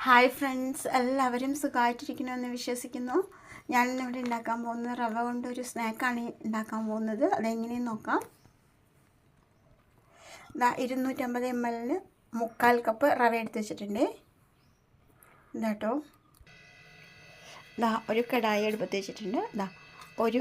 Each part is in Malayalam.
ഹായ് ഫ്രണ്ട്സ് എല്ലാവരും സുഖമായിട്ടിരിക്കണമെന്ന് വിശ്വസിക്കുന്നു. ഞാൻ ഇവിടെ ഉണ്ടാക്കാൻ പോകുന്നത് റവ കൊണ്ട് ഒരു സ്നാക്കാണ് ഉണ്ടാക്കാൻ പോകുന്നത്. അതെങ്ങനെയെന്ന് നോക്കാം. ഇതാ ഇരുന്നൂറ്റമ്പത് എം എല്ലിന് മുക്കാൽ കപ്പ് റവ എടുത്ത് വെച്ചിട്ടുണ്ട്. ഇതാട്ടോ. ഇതാ ഒരു കടായി എടുപ്പത്ത് വെച്ചിട്ടുണ്ട്. ഇതാ ഒരു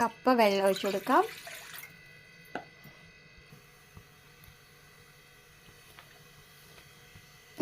കപ്പ് വെള്ളം ഒഴിച്ചു കൊടുക്കാം.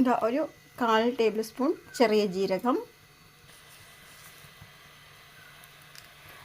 ഇതാ ഒരു കാൽ ടേബിൾ സ്പൂൺ ചെറിയ ജീരകം.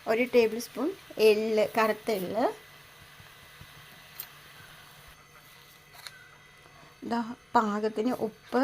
ഒരു ടേബിൾ സ്പൂൺ എള്ള് കറുത്ത എള്ള്. പാകത്തിന് ഉപ്പ്.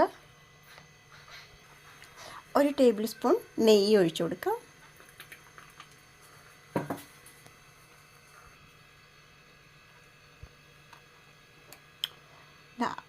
ഒരു ടേബിൾ സ്പൂൺ നെയ്യ് ഒഴിച്ചു കൊടുക്കാം.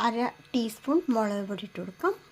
അര ടീസ്പൂൺ മുളക് പൊടി ഇട്ട് കൊടുക്കാം.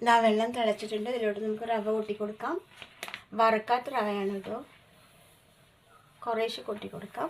ഇതാ വെള്ളം തിളച്ചിട്ടുണ്ട്. ഇതിലോട്ട് നമുക്ക് റവ കൊട്ടി കൊടുക്കാം. വറുക്കാത്ത റവയാണ് കേട്ടോ കുറേശ്ശെ കൊട്ടി കൊടുക്കാം.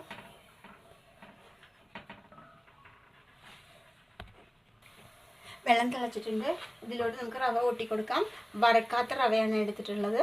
വെള്ളം തിളച്ചിട്ടുണ്ട്. ഇതിലോട്ട് നമുക്ക് റവ കൊട്ടി കൊടുക്കാം. വറക്കാത്ത റവയാണ് എടുത്തിട്ടുള്ളത്.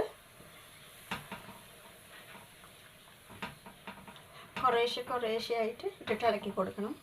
കുറേശ്ശെ കുറേശ്ശെ ആയിട്ട് ഇട്ടിട്ട് ഇളക്കി കൊടുക്കണം.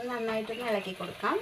അത് നന്നായിട്ടൊന്ന് ഇളക്കി കൊടുക്കാം.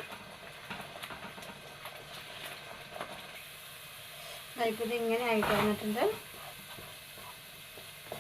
ഇപ്പോൾ ഇത് ഇങ്ങനെ ആയിട്ട് വന്നിട്ടുണ്ട്.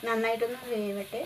നന്നായിട്ടൊന്ന് വേവട്ടെ.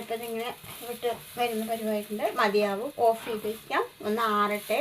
ഇപ്പം ഇങ്ങനെ വിട്ട് വരുന്ന പരിവായിട്ടുണ്ട് മതിയാവും. ഓഫ് ചെയ്ത് വയ്ക്കാം ഒന്ന് ആറട്ടെ.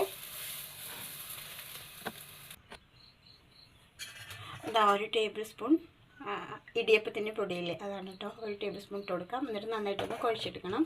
ഇതാ ഒരു ടേബിൾ സ്പൂൺ ഇടിയപ്പത്തിന്റെ പൊടിയില്ലേ അതാണ് കേട്ടോ ഒരു ടേബിൾ സ്പൂൺ ഇട്ട് കൊടുക്കാം. എന്നിട്ട് നന്നായിട്ടൊന്ന് കുഴച്ചെടുക്കണം.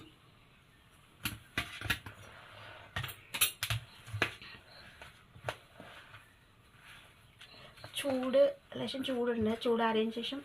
ചൂട് ലേശം ചൂടുണ്ട്. ചൂടാറിയതിന് ശേഷം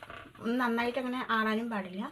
നന്നായിട്ട് അങ്ങനെ ആറാനും പാടില്ല.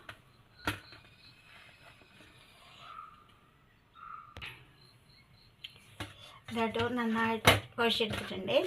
ഇതാട്ടോ നന്നായിട്ട് കുഴച്ചെടുത്തിട്ടുണ്ട്.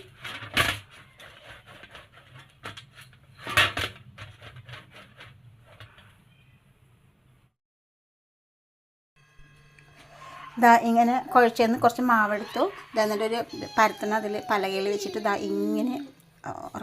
ഇതാ ഇങ്ങനെ കുഴച്ചെന്ന് കുറച്ച് മാവെടുത്തു. എന്നിട്ടൊരു പരത്തണ അതിൽ പലകയിൽ വെച്ചിട്ട് ഇതാ ഇങ്ങനെ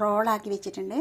റോളാക്കി വെച്ചിട്ടുണ്ട്.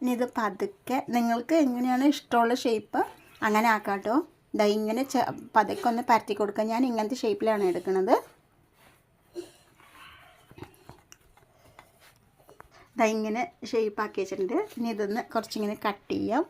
ഇനി ഇത് പതുക്കെ നിങ്ങൾക്ക് എങ്ങനെയാണ് ഇഷ്ടമുള്ള ഷേപ്പ് അങ്ങനെ ആക്കാം കേട്ടോ ഇതാ ഇങ്ങനെ പതുക്കെ ഒന്ന് പരത്തി കൊടുക്കുക ഞാൻ ഇങ്ങനത്തെ ഷേപ്പിലാണ് എടുക്കുന്നത് ഇതാ ഇങ്ങനെ ഷേപ്പ് ആക്കി വെച്ചിട്ടുണ്ട്. ഇനി ഇതൊന്ന് കുറച്ചിങ്ങനെ കട്ട് ചെയ്യാം.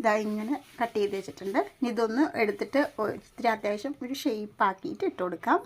ഇതാ ഇങ്ങനെ കട്ട് ചെയ്ത് വെച്ചിട്ടുണ്ട്. ഇതൊന്ന് എടുത്തിട്ട് ഇത്തിരി അത്യാവശ്യം ഒരു ഷേപ്പ് ആക്കിയിട്ട് ഇട്ട് കൊടുക്കാം.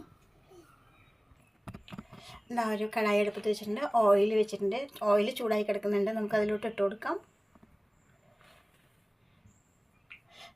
ഇതാ ഒരു കടായി എടുപ്പത്ത് വെച്ചിട്ടുണ്ട്. ഓയിൽ വെച്ചിട്ടുണ്ട്. ഓയിൽ ചൂടായി കിടക്കുന്നുണ്ട്. നമുക്ക് അതിലോട്ട് ഇട്ട് കൊടുക്കാം.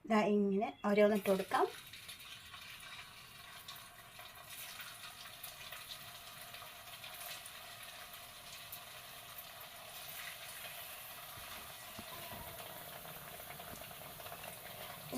ഇതാ ഇങ്ങനെ ഓരോന്ന് ഇട്ട് കൊടുക്കാം.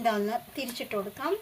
ഇതൊന്ന് തിരിച്ചിട്ട് കൊടുക്കാം.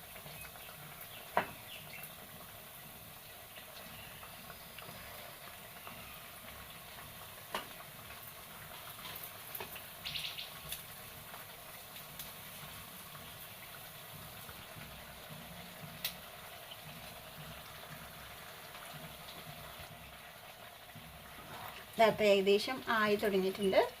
ഏകദേശം ആയി തുടങ്ങിയിട്ടുണ്ട്.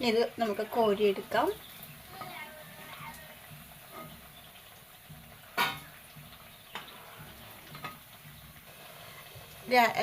ഇത് നമുക്ക് കോരിയെടുക്കാം.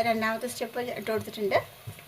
രണ്ടാമത്തെ സ്റ്റെപ്പ് ഇട്ട് കൊടുത്തിട്ടുണ്ട്.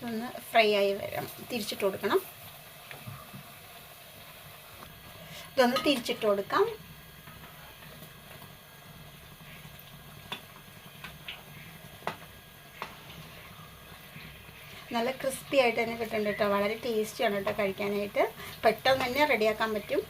ഒന്ന് ഫ്രൈ ആയി വരാം തിരിച്ചിട്ട് കൊടുക്കണം. ഇതൊന്ന് തിരിച്ചിട്ട് കൊടുക്കാം. നല്ല ക്രിസ്പി ആയിട്ട് തന്നെ കിട്ടുന്നുണ്ട് കേട്ടോ. വളരെ ടേസ്റ്റിയാണ് കേട്ടോ കഴിക്കാനായിട്ട്. പെട്ടെന്ന് തന്നെ റെഡിയാക്കാൻ പറ്റും.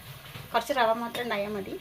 കുറച്ച് റവ മാത്രം ഉണ്ടായാൽ മതി.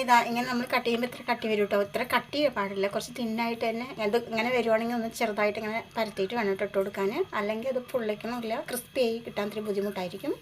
ഇതാ ഇങ്ങനെ നമ്മൾ കട്ട് ചെയ്യുമ്പോൾ ഇത്ര കട്ടി വരും കേട്ടോ. ഇത്ര കട്ടി പാടില്ല. കുറച്ച് തിന്നായിട്ട് തന്നെ അത് ഇങ്ങനെ വരുവാണെങ്കിൽ ഒന്ന് ചെറുതായിട്ട് ഇങ്ങനെ പരത്തിയിട്ട് വേണം കേട്ടോ ഇട്ട് കൊടുക്കാൻ. അല്ലെങ്കിൽ അത് പൊള്ളിക്കണമില്ല ക്രിസ്പി ആയി കിട്ടാൻ ഇത്തിരി ബുദ്ധിമുട്ടായിരിക്കും.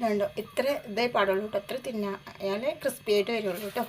ഇതുണ്ടോ ഇത്ര ഇതേ പാടുള്ളൂ കേട്ടോ. ഇത്ര തിന്നായാൽ ക്രിസ്പി ആയിട്ട് വരുള്ളൂ കേട്ടോ.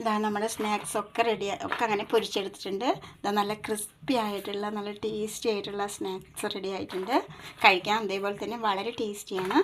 ഇതാ നമ്മുടെ സ്നാക്സ് ഒക്കെ റെഡി ഒക്കെ അങ്ങനെ പൊരിച്ചെടുത്തിട്ടുണ്ട്. ഇതാ നല്ല ക്രിസ്പി ആയിട്ടുള്ള നല്ല ടേസ്റ്റി ആയിട്ടുള്ള സ്നാക്സ് റെഡി ആയിട്ടുണ്ട്. കഴിക്കാൻ അതേപോലെ തന്നെ വളരെ ടേസ്റ്റിയാണ്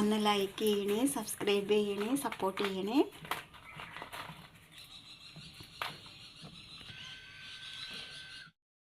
ഒന്ന് ലൈക്ക് ചെയ്യണേ സബ്സ്ക്രൈബ് ചെയ്യണേ സപ്പോർട്ട് ചെയ്യണേ.